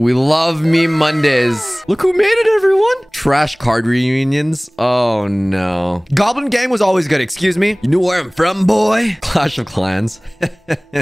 We love meme Mondays. Look who made it, everyone. Trash card reunions. Oh, no. Goblin Gang was always good. Excuse me. You know where I'm from, boy? Clash of Clans.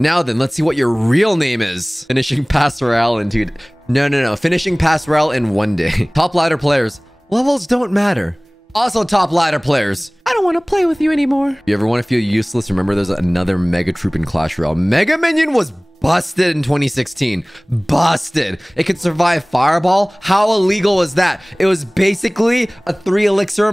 now then, let's see what your real name is. Finishing Pastoral in two... No, no, no. Finishing Pastoral in one day. Top ladder players. Levels don't matter. Also, top ladder players. I don't want to play with you anymore. If you ever want to feel useless, remember there's another Mega Troop in Clash Royale. Mega Minion was busted in 2016. Busted. It could survive Fireball. How illegal was that? It was basically a three elixir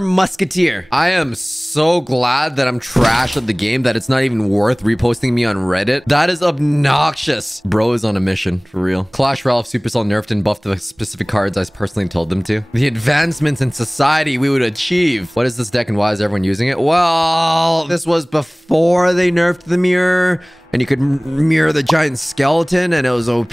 musketeer. I am so glad that I'm trash at the game that it's not even worth reposting me on Reddit. That is obnoxious. Bro is on a mission for real. Clash Royale Supercell nerfed and buffed the specific cards I personally told them to. The advancements in society we would achieve. What is this deck and why is everyone using it? Well, this was before they nerfed the mirror and you could mirror the giant skeleton and it was OP.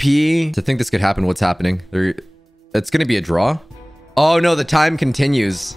To think this could happen, what's happening? There, it's going to be a draw. Oh no, the time continues.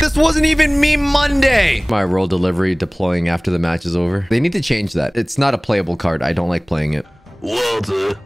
This wasn't even me Monday. My Royal Delivery deploying after the match is over. They need to change that. It's not a playable card. I don't like playing it. Walter,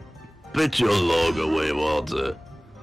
put your log away, Walter.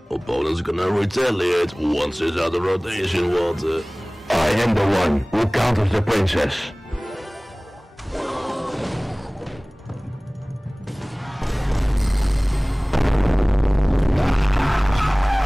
Opponent's gonna retaliate once it's out of rotation, Walter. I am the one who counters the princess.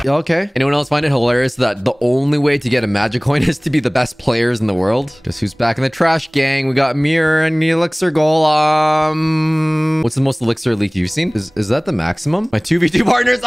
Okay. Anyone else find it hilarious that the only way to get a magic coin is to be the best players in the world? Guess who's back in the trash gang? We got Mirror and Elixir Golem. What's the most Elixir leak you've seen? Is, is that the maximum? My 2v2 partners.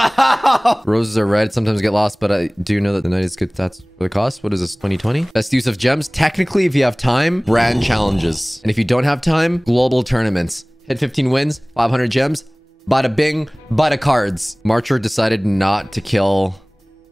Roses are red, sometimes get lost, but I do know that the night is good That's for the cost. What is this, 2020? Best use of gems? Technically, if you have time, grand challenges. And if you don't have time, global tournaments. Hit 15 wins, 500 gems, Bada bing, bada cards. Marcher decided not to kill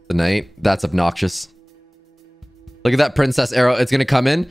the knight. That's obnoxious. Look at that princess arrow. It's going to come in.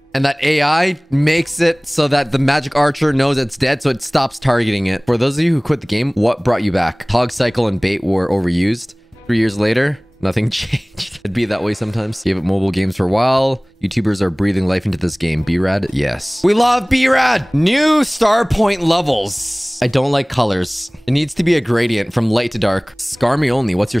And that AI makes it so that the magic archer knows it's dead, so it stops targeting it. For those of you who quit the game, what brought you back? Hog cycle and bait were overused. Three years later, Nothing changed. It'd be that way sometimes. Gave it mobile games for a while. YouTubers are breathing life into this game. B-Rad? Yes. We love B-Rad! New star point levels. I don't like colors. It needs to be a gradient from light to dark. Skarmy only. What's your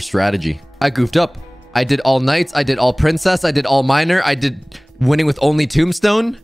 strategy? I goofed up. I did all knights. I did all princess. I did all miner. I did winning with only tombstone.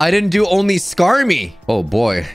I didn't do only Skarmy. Oh boy.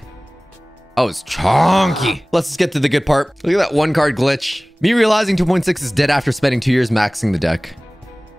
Oh, it's chonky. Let's just get to the good part. Look at that one card glitch. Me realizing 2.6 is dead after spending two years maxing the deck.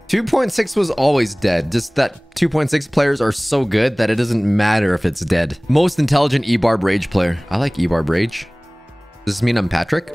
2.6 was always dead. Just that 2.6 players are so good that it doesn't matter if it's dead. Most intelligent E-Barb Rage player. I like E-Barb Rage. Does this mean I'm Patrick?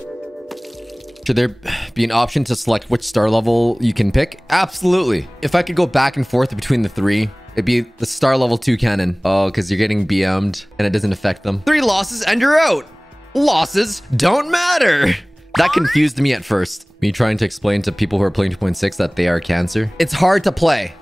Should there be an option to select which star level you can pick? Absolutely. If I could go back and forth between the three, It'd be the star level 2 cannon. Oh, because you're getting BM'd and it doesn't affect them. Three losses and you're out. Losses don't matter. That confused me at first. Me trying to explain to people who are playing 2.6 that they are cancer. It's hard to play.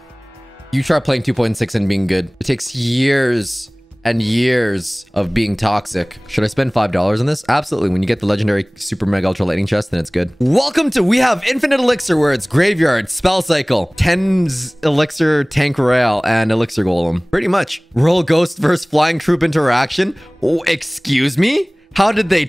You try playing 2.6 and being good. It takes years and years of being toxic. Should I spend $5 on this? Absolutely. When you get the legendary super mega ultra lightning chest, then it's good. Welcome to We Have Infinite Elixir where it's Graveyard, Spell Cycle, 10 Elixir Tank Rail, and Elixir Golem. Pretty much. Royal Ghost versus Flying Troop interaction? Oh, excuse me? How did they?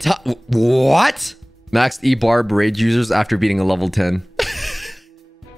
What? Maxed E-Barb Rage users after beating a level 10.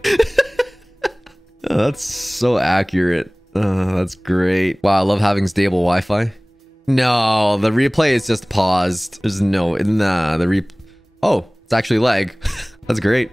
oh, that's so accurate. Uh, that's great. Wow, I love having stable Wi-Fi. No, the replay is just paused. There's no, nah, the re... Oh, it's actually lag. that's great.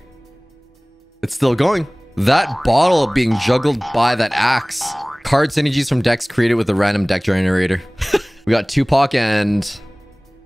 It's still going. That bottle being juggled by that axe. Card synergies from decks created with a random deck generator. we got Tupac and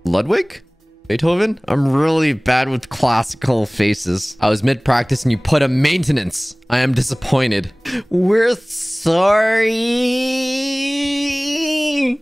Ludwig? Beethoven? I'm really bad with classical faces. I was mid-practice and you put a maintenance. I am disappointed. We're sorry.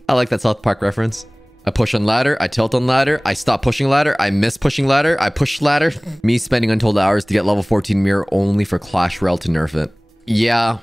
I like that South Park reference. I push on ladder, I tilt on ladder, I stop pushing ladder, I miss pushing ladder, I push ladder. Me spending untold hours to get level 14 mirror only for Clash Royale to nerf it. Yeah,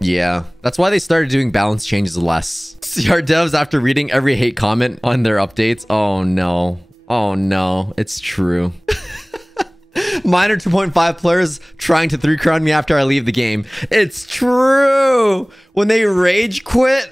yeah, that's why they started doing balance changes less. CR devs after reading every hate comment on their updates. Oh no. Oh no, it's true. Miner 2.5 players trying to three crown me after I leave the game. It's true. When they rage quit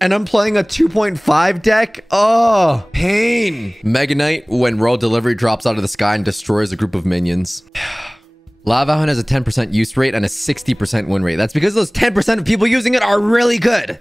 and I'm playing a 2.5 deck. Oh, pain. Mega Knight when Royal Delivery drops out of the sky and destroys a group of minions. Lava Hound has a 10% use rate and a 60% win rate. That's because those 10% of people using it are really good.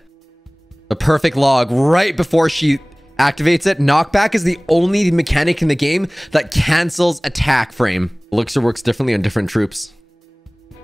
The perfect log right before she activates it. Knockback is the only mechanic in the game that cancels attack frame. Elixir works differently on different troops.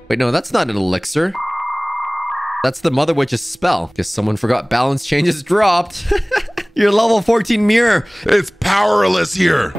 Wait, no, that's not an elixir. That's the Mother Witch's spell. Guess someone forgot balance changes dropped. Your level 14 mirror. It's powerless here.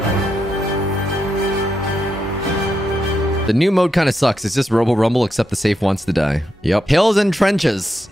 The new mode kind of sucks. It's just Robo Rumble, except the safe wants to die. Yep. Hills and trenches.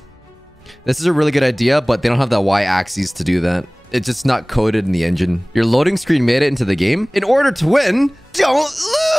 This is a really good idea, but they don't have the Y axes to do that. It's just not coded in the engine. Your loading screen made it into the game. In order to win, don't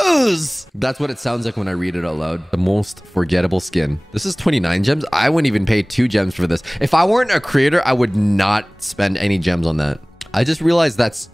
lose. That's what it sounds like when I read it out loud. The most forgettable skin. This is 29 gems. I wouldn't even pay two gems for this. If I weren't a creator, I would not spend any gems on that. I just realized that's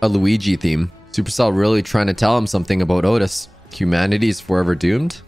a Luigi theme. Supercell really trying to tell him something about Otis. Humanity is forever doomed?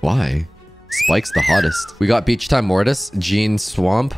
Why? Spike's the hottest. We got Beach Time Mortis, Gene Swamp,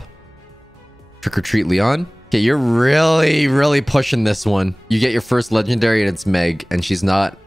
Trick or Treat Leon. Okay, you're really, really pushing this one. You get your first legendary and it's Meg, and she's not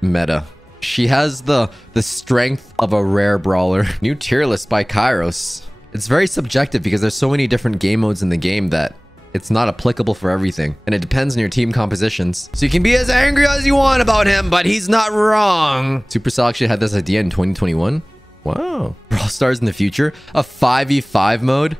meta. She has the the strength of a rare brawler. New tier list by Kairos. It's very subjective because there's so many different game modes in the game that it's not applicable for everything. And it depends on your team compositions. So you can be as angry as you want about him, but he's not wrong. Supercell actually had this idea in 2021. Wow. Brawl Stars in the future. A 5v5 mode.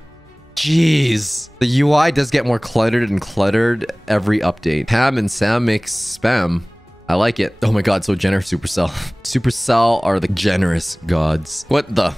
Jeez. The UI does get more cluttered and cluttered every update. Pam and Sam makes spam. I like it. Oh my god, so generous Supercell. Supercell are the generous gods. What the?